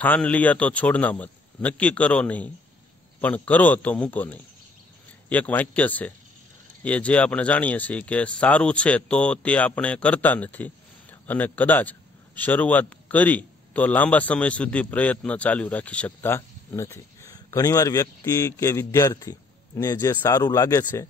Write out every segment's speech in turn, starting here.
ઠાન લિયા તો છોડના મત. નક્કી કરો નહીં, પણ કરો તો મૂકો નહીં. એક વાક્ય છે, એ જે આપણે જાણીએ છીએ કે સારું છે તો તે આપણે કરતા નથી અને કદાચ શરૂઆત કરી તો લાંબા સમય સુધી પ્રયત્ન ચાલુ રાખી શકતા નથી. ઘણીવાર વ્યક્તિ કે વિદ્યાર્થીને જે સારું લાગે છે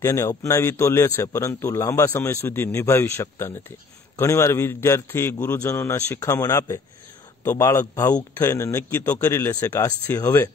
તેને અપનાવી તો લે છે, પરંતુ લાંબા સમય સુધી નિભાવી શકતા નથી. ઘણીવાર વિદ્યાર્થી ગુરુજનોના શિખામણ આપે તો બાળક ભાવુક થઈને નક્કી તો કરી લેશે કે આજથી હવે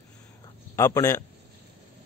આપણે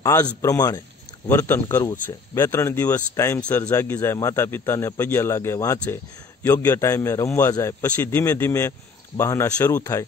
આ જ પ્રમાણે વર્તન કરવું છે. બે ત્રણ દિવસ ટાઈમસર જાગી જાય માતા પિતાને પગે લાગે, વાંચે, યોગ્ય ટાઈમે રમવા જાય, પછી ધીમે ધીમે બહાના શરૂ થાય.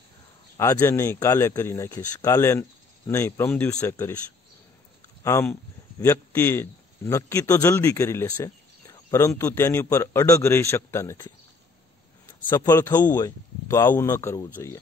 આજે નહીં, કાલે કરી નાખીશ. કાલે નહીં, પ્રમ દિવસે કરીશ. આમ વ્યક્તિ નક્કી તો જલ્દી કરી લેશે, પરંતુ તેની ઉપર અડગ રહી શકતા નથી. સફળ થવું હોય તો આવું ન કરવું જોઈએ.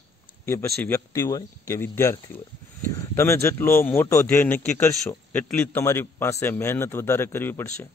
એ પછી વ્યક્તિ હોય કે વિદ્યાર્થી હોય. તમે જેટલો મોટો ધ્યેય નક્કી કરશો, એટલી જ તમારી પાસે મહેનત વધારે કરવી પડશે.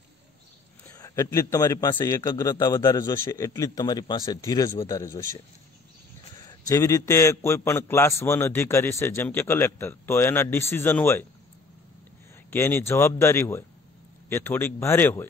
એટલી જ તમારી પાસે એકાગ્રતા વધારે જોશે, એટલી જ તમારી પાસે ધીરજ વધારે જોશે. જેવી રીતે કોઈ પણ ક્લાસ વન અધિકારી છે, જેમ કે કલેક્ટર, તો એના ડિસિઝન હોય કે એની જવાબદારી હોય, એ થોડીક ભારે હોય.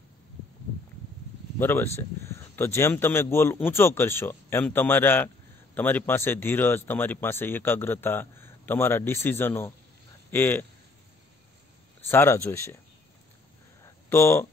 બરાબર છે. તો જેમ તમે ગોલ ઊંચો કરશો, એમ તમારા, તમારી પાસે ધીરજ, તમારી પાસે એકાગ્રતા, તમારા ડિસિઝનો એ સારા જોઈશે તો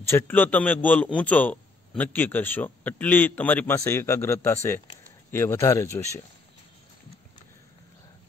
જેટલો તમે ગોલ ઊંચો નક્કી કરશો, એટલી તમારી પાસે એકાગ્રતા છે એ વધારે જોઈશે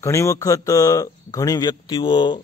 ઘણી વખત, ઘણી વ્યક્તિઓ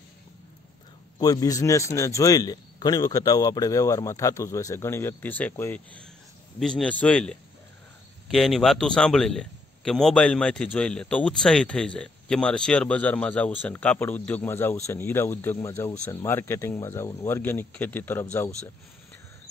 કોઈ બિઝનેસને જોઈ લે. ઘણી વખત આવું આપણે વ્યવહારમાં થતું જ હોય છે. ઘણી વ્યક્તિ છે કોઈ બિઝનેસ જોઈ લે, કે એની વાતો સાંભળી લે, કે મોબાઈલમાંથી જોઈ લે, તો ઉત્સાહી થઈ જાય કે મારે શેર બજારમાં જવું છે ને કાપડ ઉદ્યોગમાં જવું છે ને હીરા ઉદ્યોગમાં જવું છે ને માર્કેટિંગમાં જવું ને ઓર્ગેનિક ખેતી તરફ જવું છે.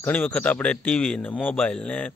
ઘણી વખત આપણે ટીવી ને મોબાઈલ ને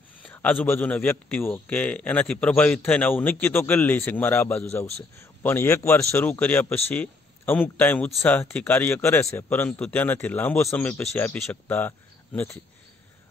આજુબાજુના વ્યક્તિઓ કે એનાથી પ્રભાવિત થઈને આવું નક્કી તો કરી લઈએ છે કે મારે આ બાજુ જવું છે. પણ એકવાર શરૂ કર્યા પછી અમુક ટાઈમ ઉત્સાહથી કાર્ય કરે છે, પરંતુ તેનાથી લાંબો સમય પછી આપી શકતા નથી.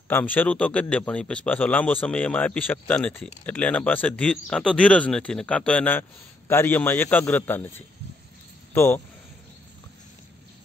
કામ શરૂ તો કરી દે, પણ એ પછી પાછો લાંબો સમય એમાં આપી શકતા નથી. એટલે એના પાસે ધી કાં તો ધીરજ નથી ને કાં તો એના કાર્યમાં એકાગ્રતા નથી. તો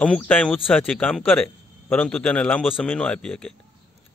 અમુક ટાઈમ ઉત્સાહથી કામ કરે, પરંતુ તેને લાંબો સમય ન આપી શકે.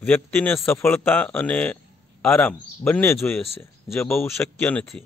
વ્યક્તિને સફળતા અને આરામ બંને જોઈએ છે, જે બહુ શક્ય નથી.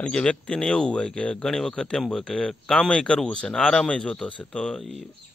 કારણ કે વ્યક્તિને એવું હોય કે ઘણી વખત એમ હોય કે કામય કરવું છે ને આરામય જોતો છે, તો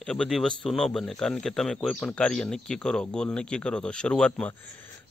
એ બધી વસ્તુ ન બને. કારણ કે તમે કોઈ પણ કાર્ય નક્કી કરો ગોલ નક્કી કરો, તો શરૂઆતમાં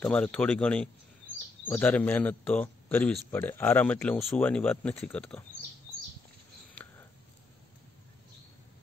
તમારે થોડી ઘણી વધારે મહેનત તો કરવી જ પડે. આરામ એટલે હું સુવાની વાત નથી કરતો.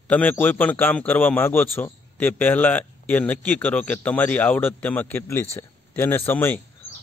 તમે કોઈ પણ કામ કરવા માગો છો, તે પહેલાં એ નક્કી કરો કે તમારી આવડત તેમાં કેટલી છે. તેને સમય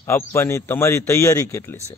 આપવાની તમારી તૈયારી કેટલી છે.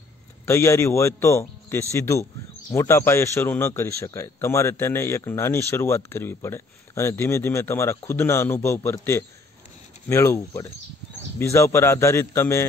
તૈયારી હોય તો તે સીધું મોટા પાયે શરૂ ન કરી શકાય. તમારે તેને એક નાની શરૂઆત કરવી પડે અને ધીમે ધીમે તમારા ખુદના અનુભવ પર તે મેળવવું પડે. બીજા ઉપર આધારિત તમે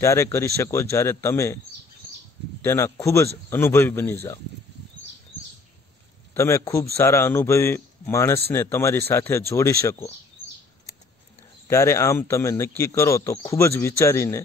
ત્યારે કરી શકો જ્યારે તમે તેના ખૂબ જ અનુભવી બની જાઓ. તમે ખૂબ સારા અનુભવી માણસને તમારી સાથે જોડી શકો. ત્યારે આમ તમે નક્કી કરો તો ખૂબ જ વિચારીને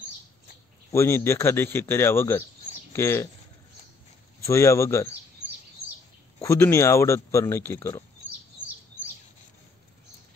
કોઈની દેખાદેખી કર્યા વગર કે જોયા વગર ખુદની આવડત પર નક્કી કરો.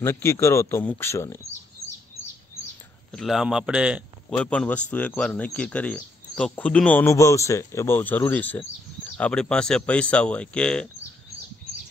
નક્કી કરો તો મૂકશો નહીં. એટલે આમ આપણે કોઈ પણ વસ્તુ એકવાર નક્કી કરીએ તો ખુદનો અનુભવ છે એ બહુ જરૂરી છે. આપણી પાસે પૈસા હોય કે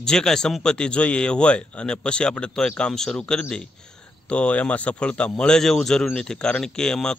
જે કાંઈ સંપત્તિ જોઈએ એ હોય અને પછી આપણે તોય કામ શરૂ કરી દઈએ, તો એમાં સફળતા મળે જ એવું જરૂરી નથી. કારણ કે એમાં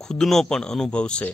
ખુદનો પણ અનુભવ છે.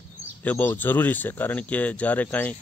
એ બહુ જરૂરી છે, કારણ કે જ્યારે કાંઈ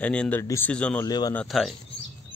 એની અંદર ડિસિઝનો લેવાના થાય,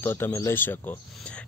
તો તમે લઈ શકો.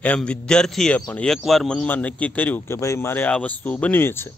એમ વિદ્યાર્થીએ પણ એકવાર મનમાં નક્કી કર્યું કે ભાઈ મારે આ વસ્તુ બનવી છે,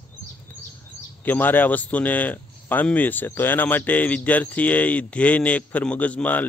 કે મારે આ વસ્તુને પામવી છે, તો એના માટે વિદ્યાર્થીએ એ ધ્યેયને એક ફેર મગજમાં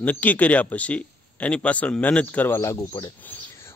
નક્કી કર્યા પછી એની પાછળ મહેનત કરવા લાગુ પડે.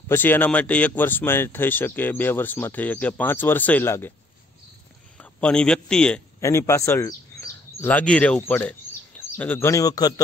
પછી એના માટે એક વર્ષમાં થઈ શકે, બે વર્ષમાં થઈ શકે, પાંચ વર્ષે લાગે. પણ એ વ્યક્તિએ એની પાછળ લાગી રહેવું પડે. કે ઘણી વખત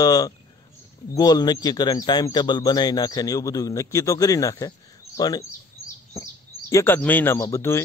ગોલ નક્કી કરે ને ટાઈમ ટેબલ બનાવી નાખે ને એવું બધું નક્કી તો કરી નાખે, પણ એકાદ મહિનામાં બધું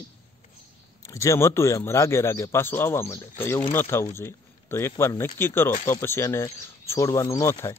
જેમ હતું એમ રાગે રાગે પાછું આવવા માંડે. તો એવું ન થવું જોઈએ. તો એકવાર નક્કી કરો, તો પછી એને છોડવાનું ન થાય.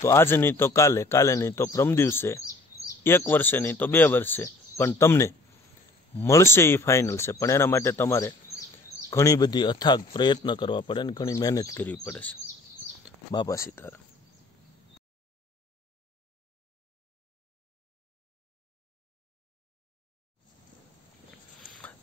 તો આજ નહીં તો કાલે કાલે નહીં તો પ્રમ દિવસે, એક વર્ષે નહીં તો બે વર્ષે. પણ તમને મળશે એ ફાઇનલ છે. પણ એના માટે તમારે ઘણી બધી અથાગ પ્રયત્ન કરવા પડે અને ઘણી મહેનત કરવી પડે છે. બાપા સીતારામ.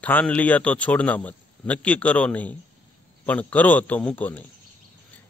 થાન લિયા તો છોડના મત. નક્કી કરો નહીં, પણ કરો તો મૂકો નહીં.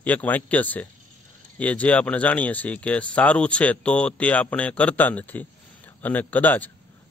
એક વાક્ય છે, એ જે આપણે જાણીએ છીએ કે સારું છે તો તે આપણે કરતા નથી અને કદાચ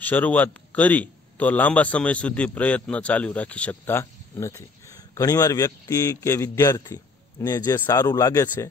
શરૂઆત કરી તો લાંબા સમય સુધી પ્રયત્ન ચાલુ રાખી શકતા નથી. ઘણીવાર વ્યક્તિ કે વિદ્યાર્થીને જે સારું લાગે છે,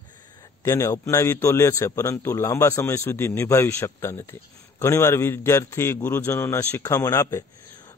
તેને અપનાવી તો લે છે, પરંતુ લાંબા સમય સુધી નિભાવી શકતા નથી. ઘણીવાર વિદ્યાર્થી ગુરુજનોના શિખામણ આપે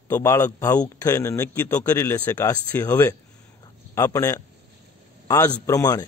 તો બાળક ભાવુક થઈને નક્કી તો કરી લેશે કે આજથી હવે આપણે આ જ પ્રમાણે